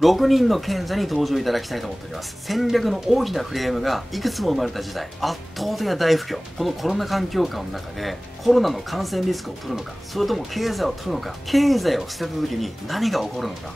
6人の賢者に登場いただきたいと思っております。戦略の大きなフレームがいくつも生まれた時代圧倒的な大不況。このコロナ環境下の中でコロナの感染リスクを取るのかそれとも経済を取るのか経済を捨てた時に何が起こるのか。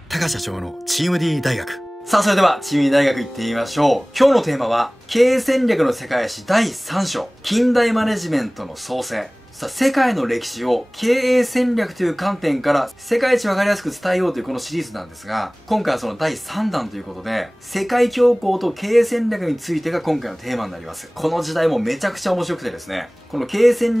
高社長のチーム D 大学。さあそれではチーム D 大学行ってみましょう。今日のテーマは経営戦略の世界史第3章。近代マネジメントの創生さあ、世界の歴史を経営戦略という観点から世界一わかりやすく伝えようというこのシリーズなんですが、今回はその第3弾ということで、世界恐慌と経営戦略についてが今回のテーマになります。この時代もめちゃくちゃ面白くてですね、この経営戦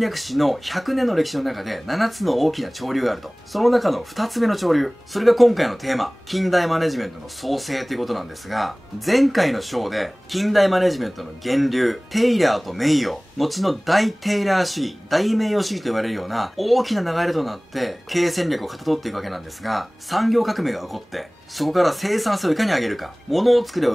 略史の100年の歴史の中で7つの大きな潮流があると。その中の2つ目の潮流。それが今回のテーマ、近代マネジメントの創生ということなんですが、前回の章で近代マネジメントの源流、テイラーと名誉、後の大テイラー主義、大名誉主義と言われるような大きな流れとなって経営戦略をかたどっていくわけなんですが、産業革命が起こって、そこから生産性をいかに上げるか、物を作れば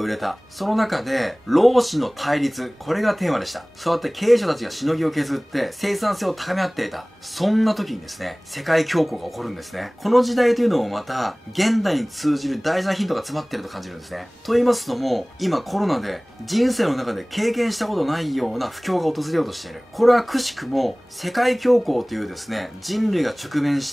売れた。その中で、労使の対立、これがテーマでした。そうやって経営者たちがしのぎを削って生産性を高め合っていた。そんな時にですね、世界恐慌が起こるんですね。この時代というのもまた、現代に通じる大事なヒントが詰まっていると感じるんですね。と言いますのも、今コロナで人生の中で経験したことないような不況が訪れようとしている。これはくしくも、世界恐慌というですね、人類が直面し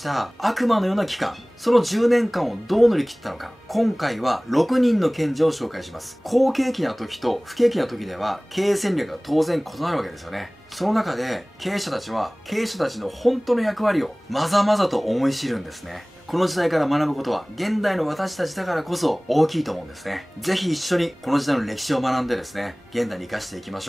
た悪魔のような期間、その10年間をどう乗り切ったのか。今回は6人の賢者を紹介します。好景気な時と不景気な時では経営戦略が当然異なるわけですよね。その中で経営者たちは経営者たちの本当の役割をまざまざと思い知るんですね。この時代から学ぶことは現代の私たちだからこそ大きいと思うんですね。ぜひ一緒にこの時代の歴史を学んでですね、現代に活かしていきまし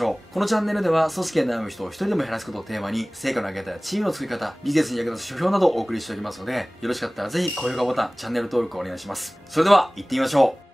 ょう。このチャンネルでは組織で悩む人を一人でも減らすことをテーマに成果の上げ方やチームの作り方、ビジネスに役立つ書評などをお送りしておりますので、よろしかったらぜひ高評価ボタン、チャンネル登録をお願いします。それでは行ってみましょう。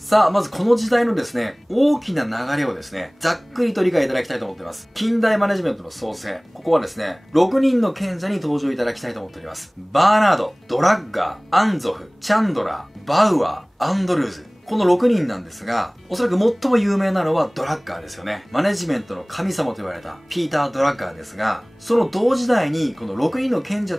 さあ、まずこの時代のですね、大きな流れをですね、ざっくりと理解いただきたいと思っています。近代マネジメントの創生。ここはですね、6人の賢者に登場いただきたいと思っております。バーナード、ドラッガー、アンゾフ、チャンドラー、バウアー、アンドルーズ。この6人なんですが、おそらく最も有名なのはドラッガーですよね。マネジメントの神様と言われたピーター・ドラッガーですが、その同時代にこの6人の賢者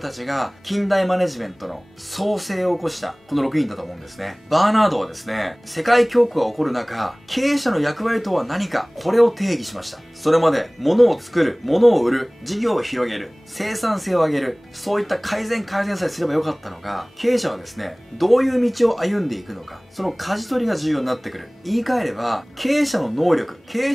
たちが近代マネジメントの創生を起こしたこの6人だと思うんですね。バーナードはですね、世界恐慌が起こる中、経営者の役割とは何か、これを定義しました。それまで物を作る、物を売る、事業を広げる、生産性を上げる、そういった改善改善さえすればよかったのが、経営者はですね、どういう道を歩んでいくのか、その舵取りが重要になってくる。言い換えれば、経営者の能力、経営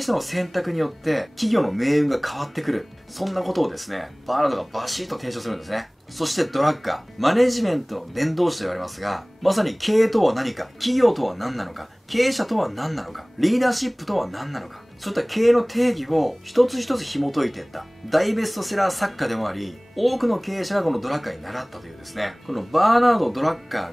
者の選択によって企業の命運が変わってくる。そんなことをですね、バーナードがバシッと提唱するんですね。そしてドラッガー、マネジメントの伝道師と言われますが、まさに経営とは何か、企業とは何なのか、経営者とは何なのか、リーダーシップとは何なのか、そういった経営の定義を一つ一つ紐解いていった大ベストセラー作家でもあり多くの経営者がこのドラッカーに習ったというですね。このバーナード・ドラッカー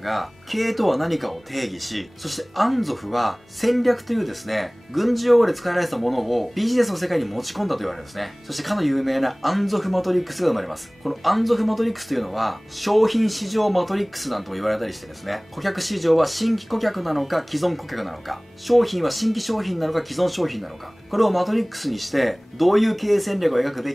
が経営とは何かを定義しそしてアンゾフは戦略というですね軍事用語で使えられたものをビジネスの世界に持ち込んだと言われるんですね。そしてかの有名なアンゾフマトリックスが生まれます。このアンゾフマトリックスというのは商品市場マトリックスなんとも言われたりしてですね顧客市場は新規顧客なのか既存顧客なのか商品は新規商品なのか既存商品なのかこれをマトリックスにしてどういう経営戦略を描くべ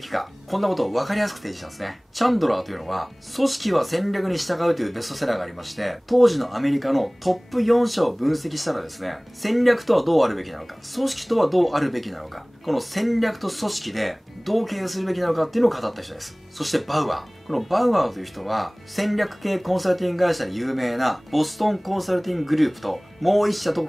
きかこんなことを分かりやすく提示したんですね。チャンドラーというのは、組織は戦略に従うというベストセラーがありまして、当時のアメリカのトップ4社を分析したらですね、戦略とはどうあるべきなのか、組織とはどうあるべきなのか、この戦略と組織でどう経営するべきなのかっていうのを語った人です。そしてバウアー。このバウアーという人は戦略系コンサルティング会社で有名なボストンコンサルティンググループともう一社どこ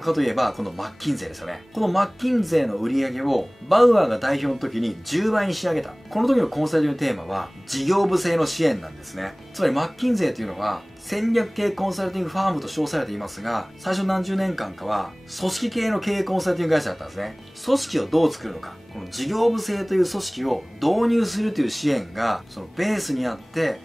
かといえばこのマッキンゼーですよね。このマッキンゼーの売り上げをバウアーが代表の時に10倍に仕上げた。この時のコンサルティングテーマは事業部制の支援なんですね。つまりマッキンゼーというのは戦略系コンサルティングファームと称されていますが、最初何十年間かは組織系の経営コンサルティング会社だったんですね。組織をどう作るのか。この事業部制という組織を導入するという支援が、そのベースにあって、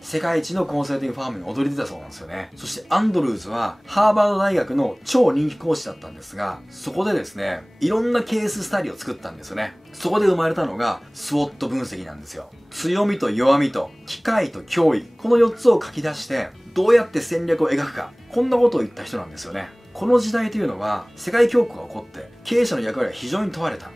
世界一のコンサルティングファームに踊り出たそうなんですよね。そしてアンドルーズは、ハーバード大学の超人気講師だったんですが、そこでですね、いろんなケーススタディを作ったんですよね。そこで生まれたのが、スウォット分析なんですよ。強みと弱みと、機会と脅威、この4つを書き出して、どうやって戦略を描くか、こんなことを言った人なんですよね。この時代というのは、世界恐慌が起こって、経営者の役割は非常に問われた。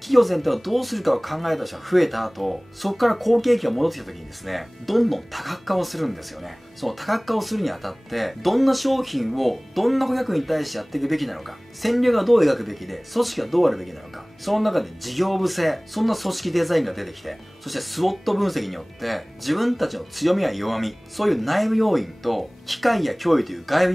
企業全体をどうするかを考えた人が増えた後、そこから好景気が戻ってきた時にですね、どんどん多角化をするんですよね。その多角化をするにあたって、どんな商品をどんな顧客に対してやっていくべきなのか、戦略はどう描くべきで、組織はどうあるべきなのか、その中で事業部性、そんな組織デザインが出てきて、そしてスウォット分析によって、自分たちの強みや弱み、そういう内部要因と、機械や脅威という外部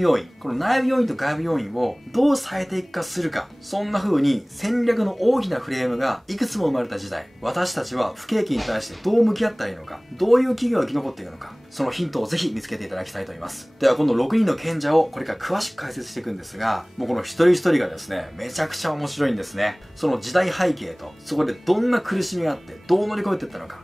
要因、この内部要因と外部要因をどう変えていくかするか、そんな風に戦略の大きなフレームがいくつも生まれた時代、私たちは不景気に対してどう向き合ったらいいのか、どういう企業が生き残っていくのか、そのヒントをぜひ見つけていただきたいと思います。では、今度6人の賢者をこれから詳しく解説していくんですが、もうこの一人一人がですね、めちゃくちゃ面白いんですね。その時代背景と、そこでどんな苦しみがあって、どう乗り越えていったのか、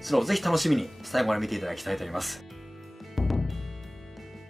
それをぜひ楽しみに最後まで見ていただきたいと思います。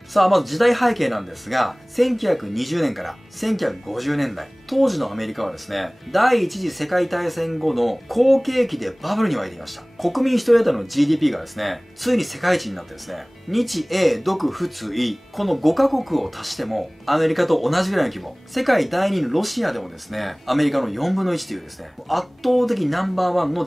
さあ、まず時代背景なんですが、1920年から1950年代、当時のアメリカはですね、第一次世界大戦後の好景気でバブルに沸いていました。国民一人当たりの GDP がですね、ついに世界一になってですね、日英独仏意、この5カ国を足しても、アメリカと同じぐらいの規模。世界第2のロシアでもですね、アメリカの4分の1というですね、圧倒的ナンバーワンの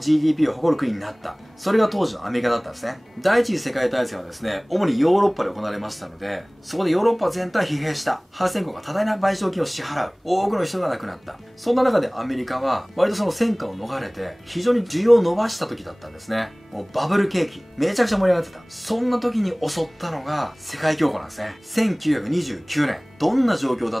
GDP を誇る国になった。それが当時のアメリカだったんですね。第一次世界大戦はですね、主にヨーロッパで行われましたので、そこでヨーロッパ全体疲弊した。ハーセン国が多大な賠償金を支払う。多くの人が亡くなった。そんな中でアメリカは、割とその戦火を逃れて、非常に需要を伸ばした時だったんですね。もうバブル景気、めちゃくちゃ盛り上がってた。そんな時に襲ったのが世界恐慌なんですね。1929年。どんな状況だ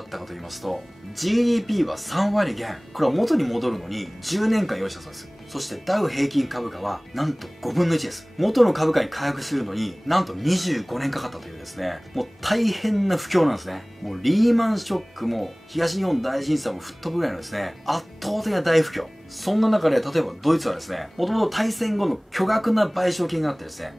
ったかと言いますと、GDP は3割減。これは元に戻るのに10年間用意したそうです。そしてダウ平均株価はなんと5分の1です。元の株価に回復するのになんと25年かかったというですね、もう大変な不況なんですね。もうリーマンショックも東日本大震災も吹っ飛ぶぐらいのですね、圧倒的な大不況。そんな中で、例えばドイツはですね、もともと対戦後の巨額な賠償金があってですね、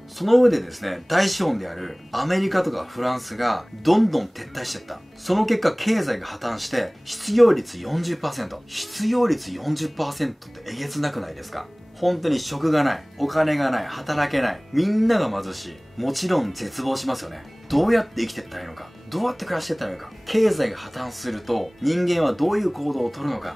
その上でですね、大資本であるアメリカとかフランスがどんどん撤退していった。その結果、経済が破綻して、失業率40%。失業率40%ってえげつなくないですか？本当に職がない、お金がない、働けない、みんなが貧しい。もちろん絶望しますよね。どうやって生きていったらいいのか？どうやって暮らしていったらいいのか？経済が破綻すると、人間はどういう行動をとるのか？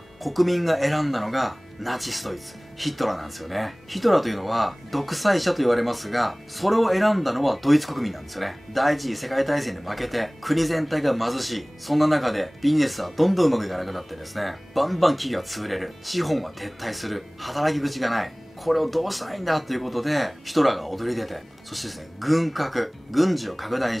国民が選んだのが、ナチスドイツ。ヒトラーなんですよね。ヒトラーというのは独裁者と言われますが、それを選んだのはドイツ国民なんですよね。第一次世界大戦で負けて、国全体が貧しい。そんな中でビジネスはどんどんうまくいかなくなってですね、バンバン企業は潰れる。資本は撤退する。働き口がない。これをどうしたらいいんだということで、ヒトラーが躍り出て、そしてですね、軍拡、軍事を拡大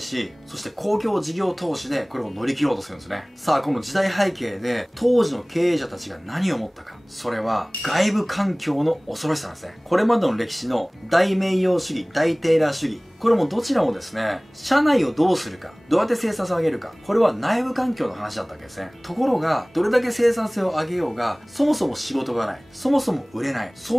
し、そして公共事業投資でこれを乗り切ろうとするんですね。さあ、この時代背景で、当時の経営者たちが何を思ったか。それは、外部環境の恐ろしさなんですね。これまでの歴史の大名誉主義、大テーラー主義、これもどちらもですね、社内をどうするか、どうやって生産性を上げるか、これは内部環境の話だったわけですね。ところが、どれだけ生産性を上げようが、そもそも仕事がない、そもそも売れない、そ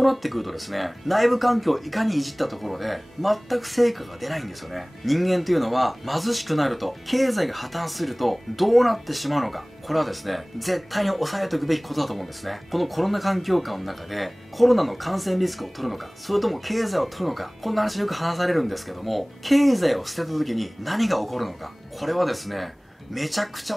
うなってくるとですね、内部環境をいかにいじったところで、全く成果が出ないんですよね。人間というのは、貧しくなると、経済が破綻すると、どうなってしまうのか、これはですね、絶対に抑えておくべきことだと思うんですね。このコロナ環境下の中で、コロナの感染リスクを取るのか、それとも経済を取るのか、こんな話よく話されるんですけども、経済を捨てた時に何が起こるのか、これはですね、めちゃくちゃ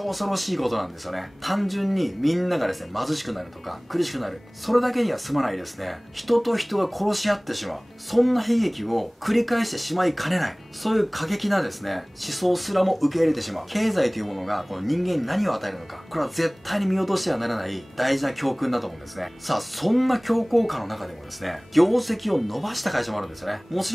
恐ろしいことなんですよね。単純にみんながですね、貧しくなるとか、苦しくなる。それだけには済まないですね。人と人が殺し合ってしまう。そんな悲劇を繰り返してしまいかねない。そういう過激なですね、思想すらも受け入れてしまう。経済というものが、この人間に何を与えるのか。これは絶対に見落としてはならない大事な教訓だと思うんですね。さあ、そんな強硬化の中でもですね、業績を伸ばした会社もあるんですよね。もち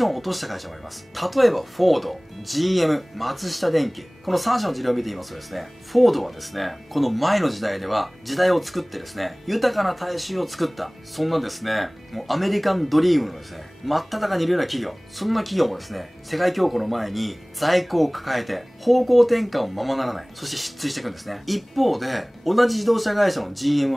ろん落とした会社もあります。例えば、フォード、GM、松下電器。この3社の事例を見てみますとですね、フォードはですね、この前の時代では時代を作ってですね、豊かな大衆を作った、そんなですね、もうアメリカンドリームのですね、真っ只中にいるような企業、そんな企業もですね、世界恐慌の前に在庫を抱えて、方向転換をままならない、そして失墜していくんですね。一方で、同じ自動車会社の GM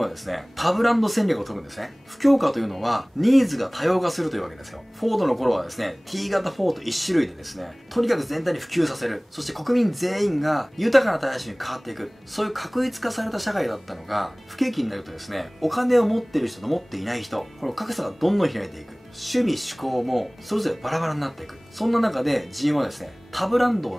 はですね、他ブランド戦略を取るんですね。不況化というのは、ニーズが多様化するというわけですよ。フォードの頃はですね、T 型フォード1種類でですね、とにかく全体に普及させる。そして国民全員が豊かな大衆に変わっていく。そういう確一化された社会だったのが、不景気になるとですね、お金を持ってる人と持っていない人、この格差がどんどん開いていく。趣味趣向もそれぞれバラバラになっていく。そんな中で GM はですね、他ブランドを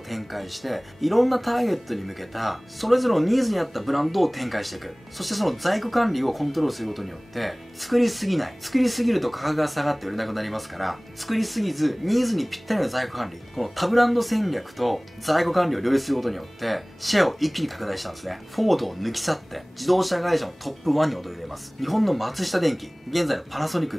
展開していろんなターゲットに向けたそれぞれのニーズに合ったブランドを展開していく。そしてその在庫管理をコントロールすることによって作りすぎない。作りすぎると価格が下がって売れなくなりますから作りすぎずニーズにぴったりの在庫管理。この他ブランド戦略と在庫管理を両立することによってシェアを一気に拡大したんですね。フォードを抜き去って自動車会社のトップ1に躍り出ます。日本の松下電器現在のパナソニック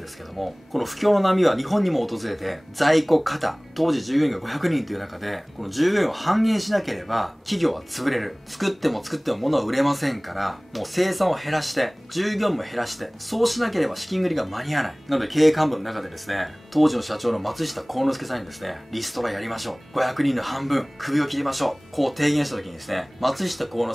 ですけどもこの不況の波は日本にも訪れて在庫過多当時従業員が500人という中でこの従業員を半減しなければ企業は潰れる。作っても作っても物は売れませんからもう生産を減らして従業員も減らしてそうしなければ資金繰りが間に合わない。なので経営幹部の中でですね当時の社長の松下幸之助さんにですねリストラやりましょう。500人の半分首を切りましょう。こう提言した時にですね松下幸之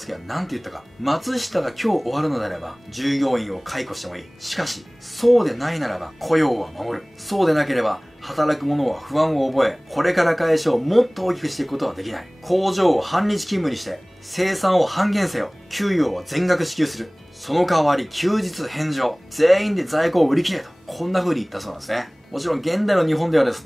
助は何て言ったか。松下が今日終わるのであれば従業員を解雇してもいい。しかしそうでないならば雇用は守る。そうでなければ働く者は不安を覚え、これから会社をもっと大きくしていくことはできない。工場を半日勤務にして、生産を半減せよ。給与は全額支給する。その代わり休日返上。全員で在庫を売り切れと。こんな風に言ったそうなんですね。もちろん現代の日本ではです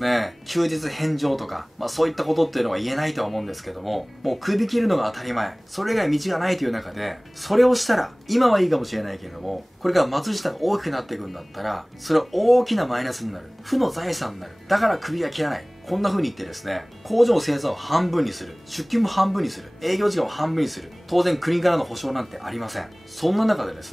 ね、休日返上とか、まあそういったことっていうのは言えないとは思うんですけども、もう首切るのが当たり前。それ以外道がないという中で、それをしたら、今はいいかもしれないけれども、これから松下が大きくなっていくんだったら、それは大きなマイナスになる。負の財産になる。だから首は切らない。こんな風に言ってですね、工場の生産を半分にする。出勤も半分にする。営業時間を半分にする。当然国からの保証なんてありません。そんな中でです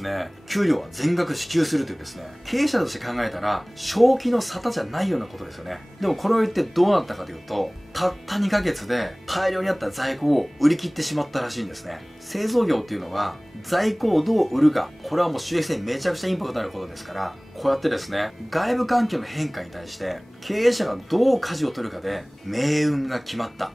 ね、給料は全額支給するというですね、経営者として考えたら、正気の沙汰じゃないようなことですよね。でもこれを言ってどうなったかというと、たった2ヶ月で大量にあった在庫を売り切ってしまったらしいんですね。製造業っていうのは在庫をどう売るか、これはもう収益性めちゃくちゃインパクトあることですから、こうやってですね、外部環境の変化に対して経営者がどう舵を取るかで命運が決まった。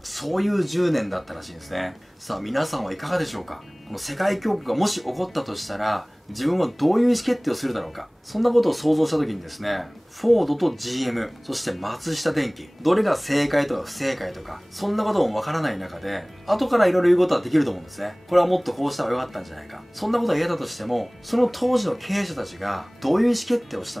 そういう10年だったらしいんですね。さあ皆さんはいかがでしょうか？この世界恐慌がもし起こったとしたら自分はどういう意思決定をするだろうか。そんなことを想像した時にですねフォードと GM そして松下電器どれが正解とか不正解とかそんなこともわからない中で後から色々言うことはできると思うんですね。これはもっとこうした方が良かったんじゃないか。そんなことは言えたとしてもその当時の経営者たちがどういう意思決定をした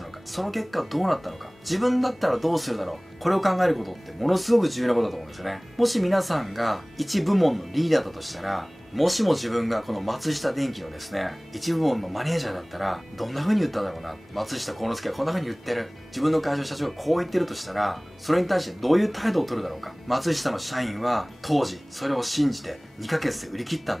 のかその結果どうなったのか自分だったらどうするだろうこれを考えることってものすごく重要なことだと思うんですよね。もし皆さんが一部門のリーダーだとしたらもしも自分がこの松下電器のですね、一部門のマネージャーだったら、どんな風に言ったんだろうな。松下幸之助はこんな風に言ってる。自分の会社の社長がこう言ってるとしたら、それに対してどういう態度を取るだろうか。松下の社員は当時、それを信じて2ヶ月で売り切ったん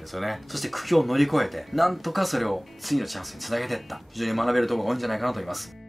ですよね。そして苦境を乗り越えて、なんとかそれを次のチャンスにつなげていった。非常に学べるところが多いんじゃないかなと思います。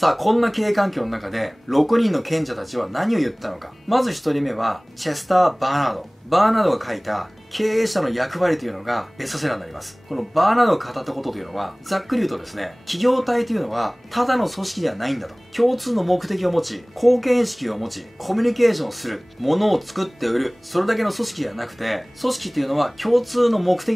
さあ、こんな経営環境の中で、6人の賢者たちは何を言ったのか。まず1人目は、チェスター・バーナード。バーナードが書いた、経営者の役割というのがベストセラーになります。このバーナードが語ったことというのは、ざっくり言うとですね、企業体というのは、ただの組織ではないんだと。共通の目的を持ち、貢献意識を持ち、コミュニケーションをする、ものを作って売る、それだけの組織ではなくて、組織というのは共通の目的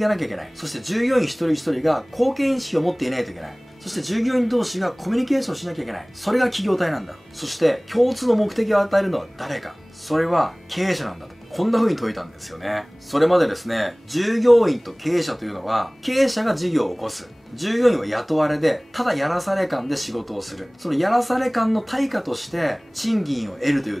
がなきゃいけない。そして従業員一人一人が貢献意識を持っていないといけない。そして従業員同士がコミュニケーションしなきゃいけない。それが企業体なんだ。そして共通の目的を与えるのは誰か。それは経営者なんだと。こんな風に説いたんですよね。それまでですね、従業員と経営者というのは、経営者が事業を起こす。従業員は雇われで、ただやらされ感で仕事をする。そのやらされ感の対価として、賃金を得るという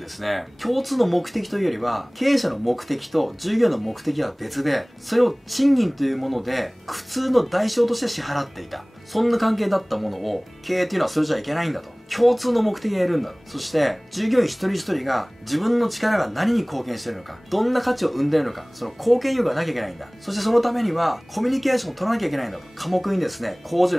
ですね、共通の目的というよりは、経営者の目的と従業員の目的は別で、それを賃金というもので、苦痛の代償として支払っていた。そんな関係だったものを、経営っていうのはそれじゃいけないんだと。共通の目的がいるんだ。そして、従業員一人一人が自分の力が何に貢献してるのか、どんな価値を生んでるのか、その貢献欲がなきゃいけないんだ。そしてそのためには、コミュニケーションを取らなきゃいけないんだと。科目にですね、工場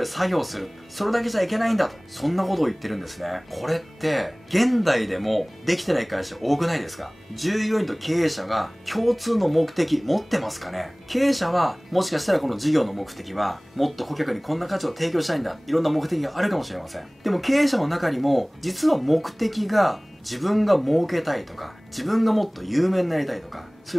で作業する。それだけじゃいけないんだと。そんなことを言ってるんですね。これって、現代でもできてない会社多くないですか？従業員と経営者が共通の目的持ってますかね？経営者は、もしかしたらこの事業の目的は、もっと顧客にこんな価値を提供したいんだ。いろんな目的があるかもしれません。でも経営者の中にも、実は目的が自分が儲けたいとか、自分がもっと有名になりたいとか、そ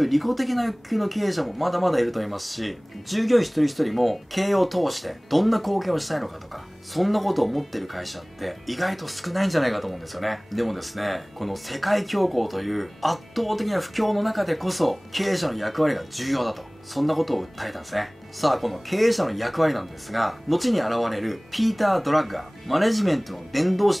ういう利己的な欲求の経営者もまだまだいると思いますし、従業員一人一人も経営を通してどんな貢献をしたいのかとか、そんなことを思ってる会社って意外と少ないんじゃないかと思うんですよね。でもですね、この世界恐慌という圧倒的な不況の中でこそ経営者の役割が重要だと。そんなことを訴えたんですね。さあ、この経営者の役割なんですが、後に現れるピーター・ドラッガー、マネジメントの伝道師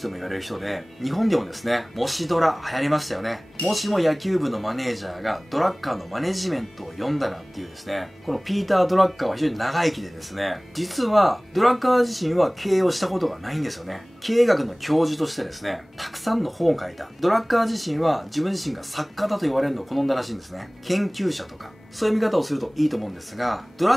とも言われる人で、日本でもですね、模試ドラ流行りましたよね。もしも野球部のマネージャーがドラッカーのマネジメントを読んだらっていうですね、このピーター・ドラッカーは非常に長生きでですね、実はドラッカー自身は経営をしたことがないんですよね。経営学の教授としてですね、たくさんの本を書いた。ドラッカー自身は自分自身が作家だと言われるのを好んだらしいんですね。研究者とか、そういう見方をするといいと思うんですが、ドラ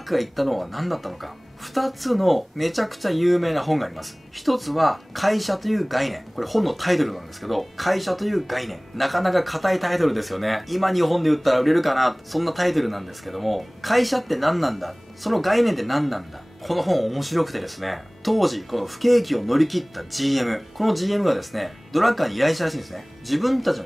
ッグが言ったのは何だったのか。二つのめちゃくちゃ有名な本があります。一つは、会社という概念。これ本のタイトルなんですけど、会社という概念。なかなか硬いタイトルですよね。今日本で売ったら売れるかなそんなタイトルなんですけども、会社って何なんだ？その概念って何なんだ？この本面白くてですね、当時この不景気を乗り切った GM、この GM がですね、ドラッカーに依頼したらしいんですね。自分たちの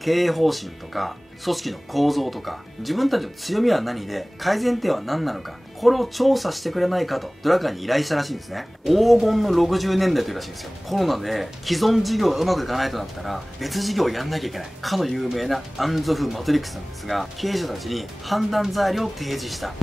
経営方針とか、組織の構造とか、自分たちの強みは何で、改善点は何なのか、これを調査してくれないかと、ドラッカーに依頼したらしいんですね。黄金の60年代というらしいんですよ。コロナで既存事業がうまくいかないとなったら、別事業をやんなきゃいけない。かの有名なアンゾフ・マトリックスなんですが、経営者たちに判断材料を提示した。